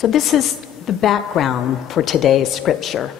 So, this is the background for today's scripture.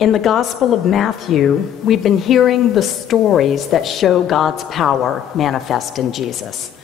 In the Gospel of Matthew, we've been hearing the stories that show God's power manifest in Jesus.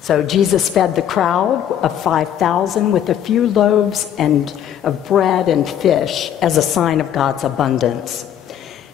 So Jesus fed the crowd of 5,000 with a few loaves and of bread and fish as a sign of God's abundance.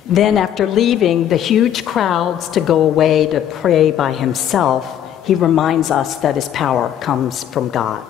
Then, after leaving the huge crowds to go away to pray by himself, he reminds us that his power comes from God.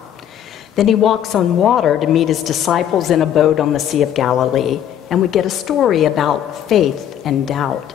Then he walks on water to meet his disciples in a boat on the Sea of Galilee and we get a story about faith and doubt.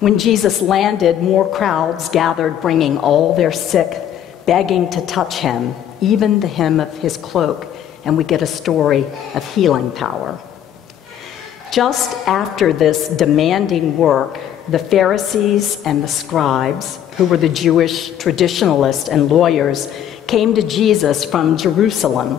When Jesus landed, more crowds gathered, bringing all their sick, begging to touch him, even the hem of his cloak, and we get a story of healing power. Just after this demanding work, the Pharisees and the scribes, who were the Jewish traditionalists and lawyers, came to Jesus from Jerusalem.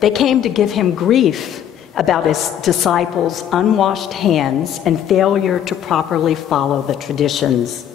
They came to give him grief about his disciples' unwashed hands and failure to properly follow the traditions.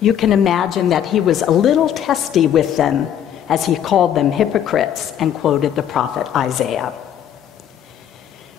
You can imagine that he was a little testy with them as he called them hypocrites and quoted the prophet Isaiah.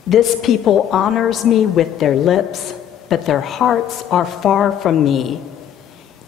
This people honors me with their lips, but their hearts are far from me.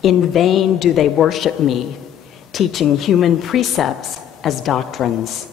In vain do they worship me, teaching human precepts as doctrines.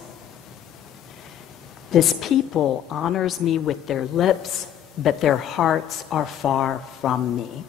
This people honors me with their lips, but their hearts are far from me.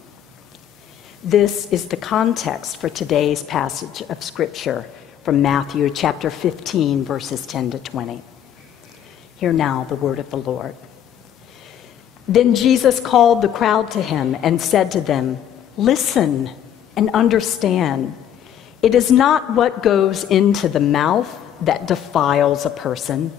This is the context for today's passage of Scripture from Matthew chapter 15, verses 10 to 20. Hear now the word of the Lord. Then Jesus called the crowd to him and said to them, Listen and understand. It is not what goes into the mouth that defiles a person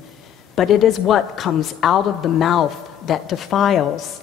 but it is what comes out of the mouth that defiles.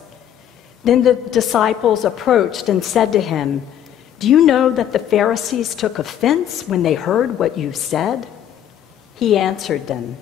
Then the disciples approached and said to him, Do you know that the Pharisees took offense when they heard what you said? He answered them,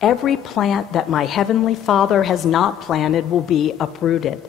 Every plant that my heavenly Father has not planted will be uprooted.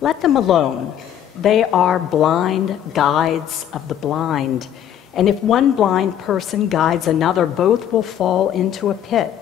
Let them alone. They are blind guides of the blind. And if one blind person guides another, both will fall into a pit.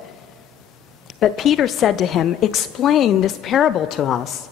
But Peter said to him, Explain this parable to us.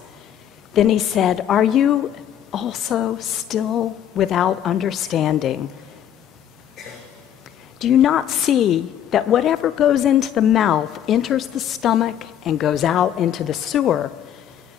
Then he said, Are you also still without understanding? Do you not see that whatever goes into the mouth enters the stomach and goes out into the sewer?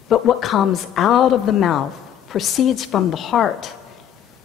But what comes out of the mouth proceeds from the heart,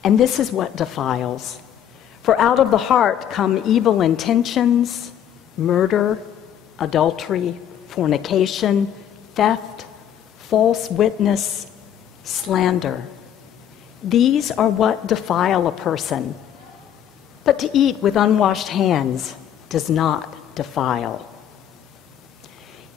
and this is what defiles. For out of the heart come evil intentions, murder, adultery, fornication, theft, false witness, slander. These are what defile a person. But to eat with unwashed hands does not defile.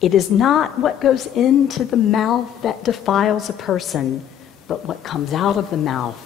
It is not what goes into the mouth that defiles a person, but what comes out of the mouth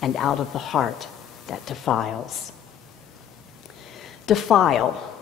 and out of the heart that defiles. Defile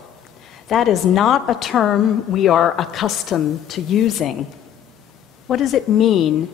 that is not a term we are accustomed to using. What does it mean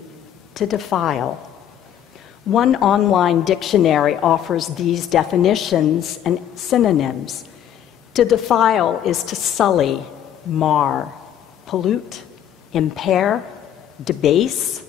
to defile? One online dictionary offers these definitions and synonyms. To defile is to sully, mar, pollute, impair, debase,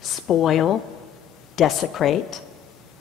spoil, desecrate,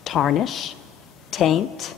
tarnish, taint,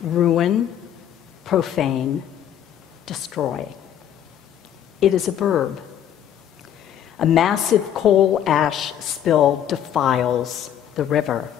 ruin, profane, destroy. It is a verb. A massive coal ash spill defiles the river.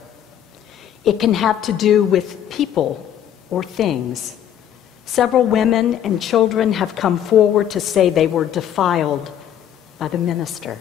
It can have to do with people or things. Several women and children have come forward to say they were defiled by the minister.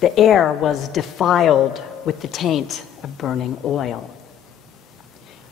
The air was defiled with the taint of burning oil.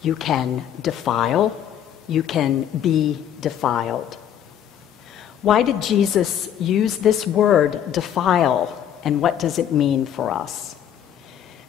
You can defile you can be defiled. Why did Jesus use this word, defile, and what does it mean for us?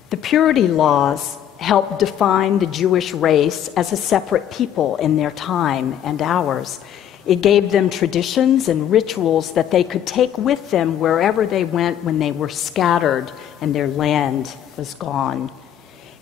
The purity laws helped define the Jewish race as a separate people in their time and ours. It gave them traditions and rituals that they could take with them wherever they went when they were scattered and their land was gone.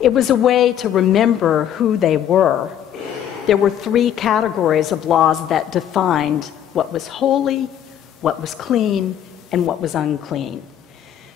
It was a way to remember who they were there were three categories of laws that defined what was holy, what was clean, and what was unclean.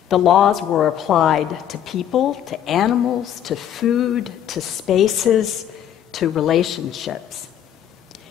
The laws were applied to people, to animals, to food, to spaces, to relationships.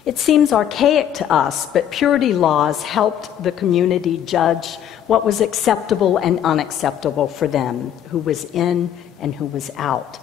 It seems archaic to us, but purity laws helped the community judge what was acceptable and unacceptable for them, who was in and who was out.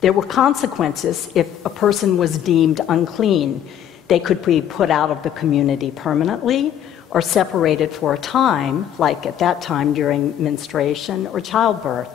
There were consequences if a person was deemed unclean. They could be put out of the community permanently or separated for a time, like at that time during menstruation or childbirth.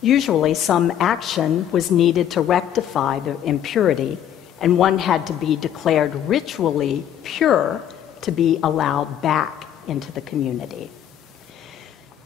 Usually, some action was needed to rectify the impurity, and one had to be declared ritually pure to be allowed back into the community.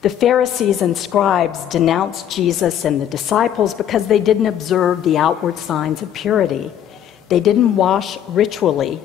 The Pharisees and scribes denounced Jesus and the disciples because they didn't observe the outward signs of purity. They didn't wash ritually,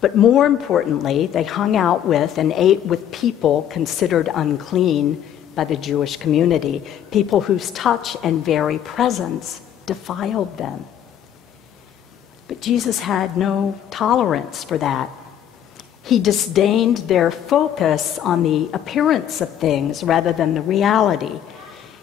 but more importantly, they hung out with and ate with people considered unclean by the Jewish community, people whose touch and very presence defiled them. But Jesus had no tolerance for that. He disdained their focus on the appearance of things rather than the reality.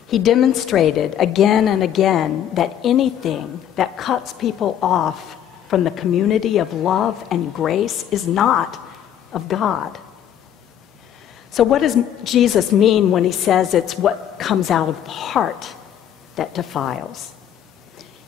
He demonstrated again and again that anything that cuts people off from the community of love and grace is not of God. So, what does Jesus mean when he says it's what comes out of the heart that defiles?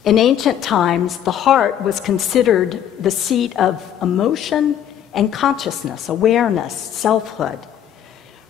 In ancient times, the heart was considered the seat of emotion and consciousness, awareness, selfhood.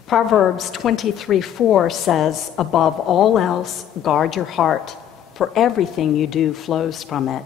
Proverbs 23 4 says, Above all else, guard your heart, for everything you do flows from it.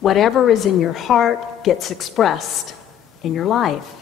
Whatever is in your heart gets expressed in your life.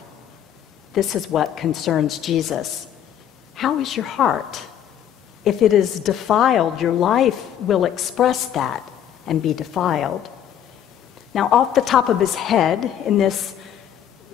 This is what concerns Jesus. How is your heart? If it is defiled, your life will express that and be defiled. Now, off the top of his head, in this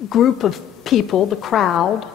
group of people, the crowd,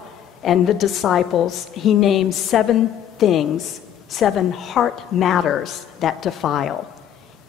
and the disciples, he names seven things, seven heart matters that defile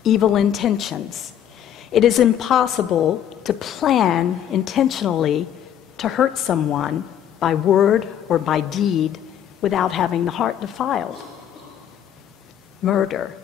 evil intentions. It is impossible to plan intentionally to hurt someone by word or by deed without having the heart defiled. Murder.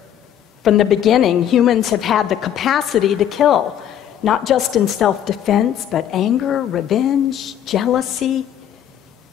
From the beginning, humans have had the capacity to kill not just in self defense, but anger, revenge, jealousy,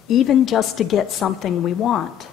even just to get something we want.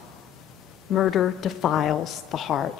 Murder defiles the heart.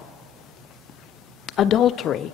Adultery.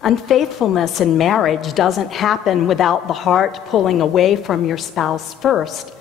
Unfaithfulness in marriage doesn't happen without the heart pulling away from your spouse first.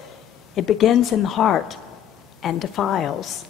It begins in the heart and defiles.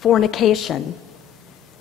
Fornication.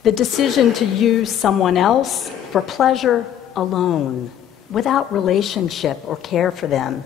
The decision to use someone else for pleasure alone, without relationship or care for them,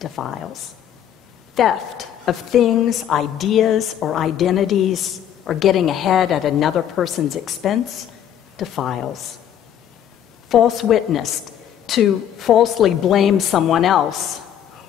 defiles. Theft of things, ideas, or identities, or getting ahead at another person's expense, defiles. False witness, to falsely blame someone else,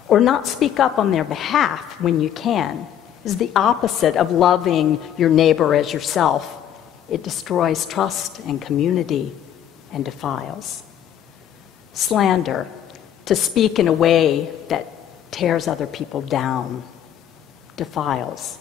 or not speak up on their behalf when you can, is the opposite of loving your neighbor as yourself. It destroys trust and community and defiles. Slander, to speak in a way that tears other people down, defiles.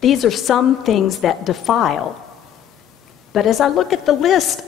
These are some things that defile. But as I look at the list,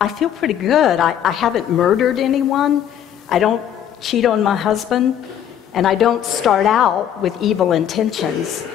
I feel pretty good. I, I haven't murdered anyone. I don't cheat on my husband. And I don't start out with evil intentions.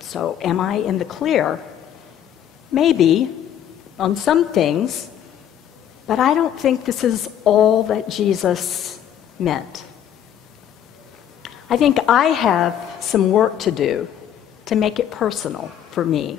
So, am I in the clear? Maybe, on some things, but I don't think this is all that Jesus meant. I think I have some work to do to make it personal for me.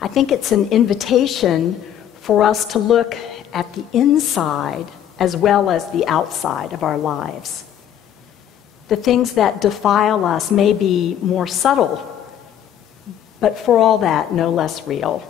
I think it's an invitation for us to look at the inside as well as the outside of our lives. The things that defile us may be more subtle, but for all that, no less real.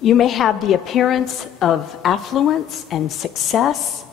You may have the appearance of affluence and success,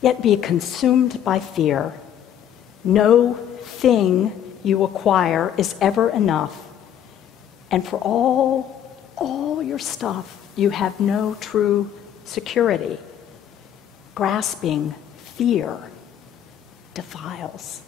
yet be consumed by fear. No thing you acquire is ever enough. And for all, all your stuff, you have no true security. Grasping fear defiles.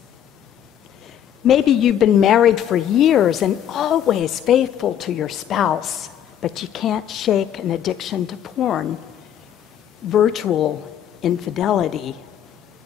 Maybe you've been married for years and always faithful to your spouse, but you can't shake an addiction to porn. Virtual infidelity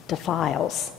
defiles.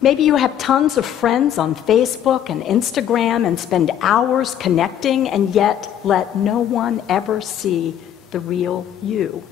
Maybe you have tons of friends on Facebook and Instagram and spend hours connecting and yet let no one ever see the real you.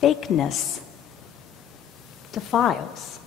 Fakeness defiles.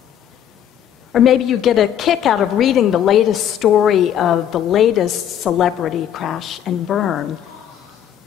Or maybe you get a kick out of reading the latest story of the latest celebrity crash and burn.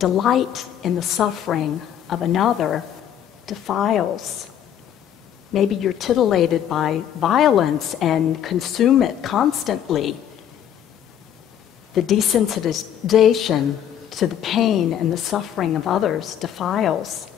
Delight in the suffering of another defiles. Maybe you're titillated by violence and consume it constantly. The desensitization to the pain and the suffering of others defiles.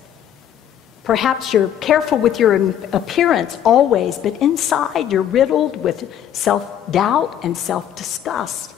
Perhaps you're careful with your appearance always, but inside you're riddled with self doubt and self disgust.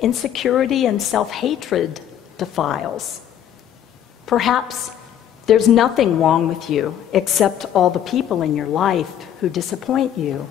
Insecurity and self hatred defiles. Perhaps there's nothing wrong with you except all the people in your life who disappoint you.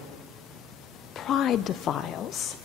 Pride defiles.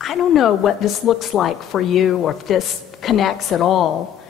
I don't know what this looks like for you or if this connects at all.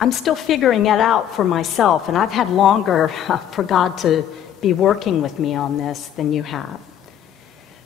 I'm still figuring it out for myself, and I've had longer for God to be working with me on this than you have.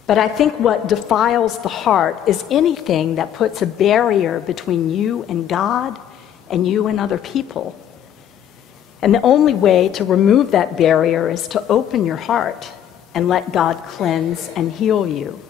But I think what defiles the heart is anything that puts a barrier between you and God and you and other people. And the only way to remove that barrier is to open your heart and let God cleanse and heal you.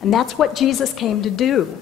And that's what Jesus came to do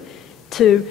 to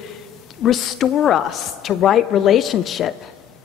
restore us to right relationship.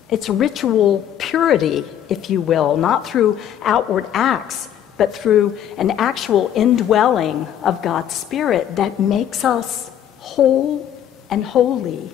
It's ritual purity, if you will, not through outward acts, but through an actual indwelling of God's Spirit that makes us whole and holy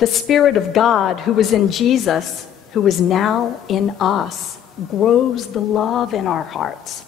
the Spirit of God, who was in Jesus, who is now in us, grows the love in our hearts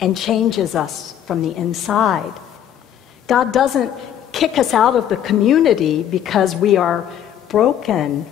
and changes us from the inside. God doesn't kick us out of the community because we are broken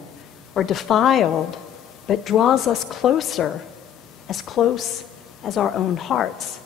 or defiled, but draws us closer, as close as our own hearts.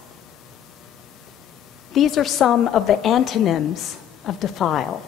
These are some of the antonyms of defile.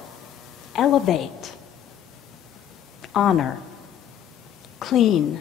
Elevate, honor, clean,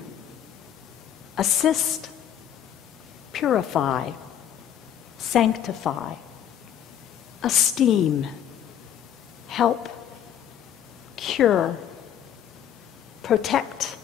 assist, purify, sanctify, esteem, help, cure, protect,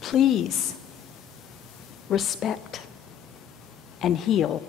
please, respect, and heal.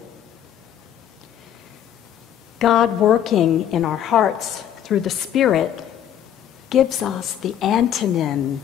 God working in our hearts through the Spirit gives us the antonym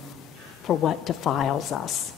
for what defiles us.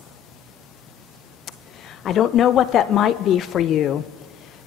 I don't know what that might be for you,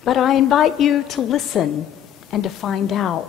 but I invite you to listen and to find out.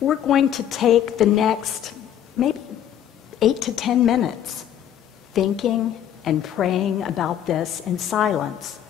We're going to take the next maybe eight to ten minutes thinking and praying about this in silence.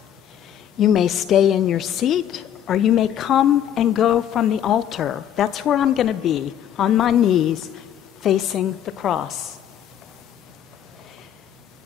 You may stay in your seat or you may come and go from the altar. That's where I'm going to be on my knees facing the cross.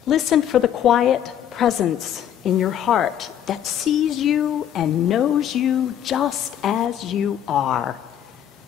Listen for the quiet presence in your heart that sees you and knows you just as you are.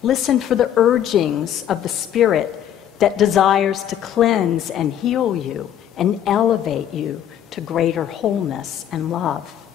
Listen for the urgings of the Spirit that desires to cleanse and heal you and elevate you to greater wholeness and love.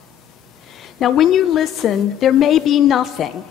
Now, when you listen, there may be nothing.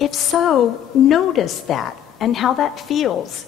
If so, notice that and how that feels.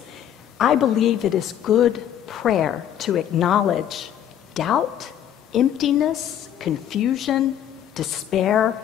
I believe it is good prayer to acknowledge doubt, emptiness, confusion, despair.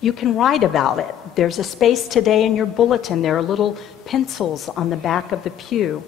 You can write about it. There's a space today in your bulletin. There are little pencils on the back of the pew.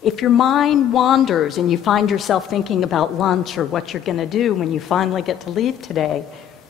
If your mind wanders and you find yourself thinking about lunch or what you're going to do when you finally get to leave today,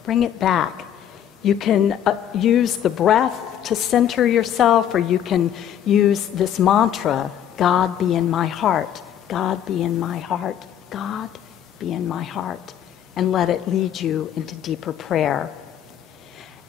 bring it back. You can uh, use the breath to center yourself, or you can use this mantra God be in my heart, God be in my heart, God be in my heart, and let it lead you into deeper prayer.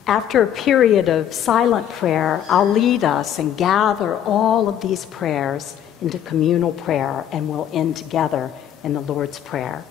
After a period of silent prayer, I'll lead us and gather all of these prayers into communal prayer, and we'll end together in the Lord's Prayer.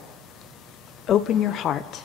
Open your heart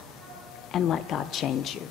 and let God change you.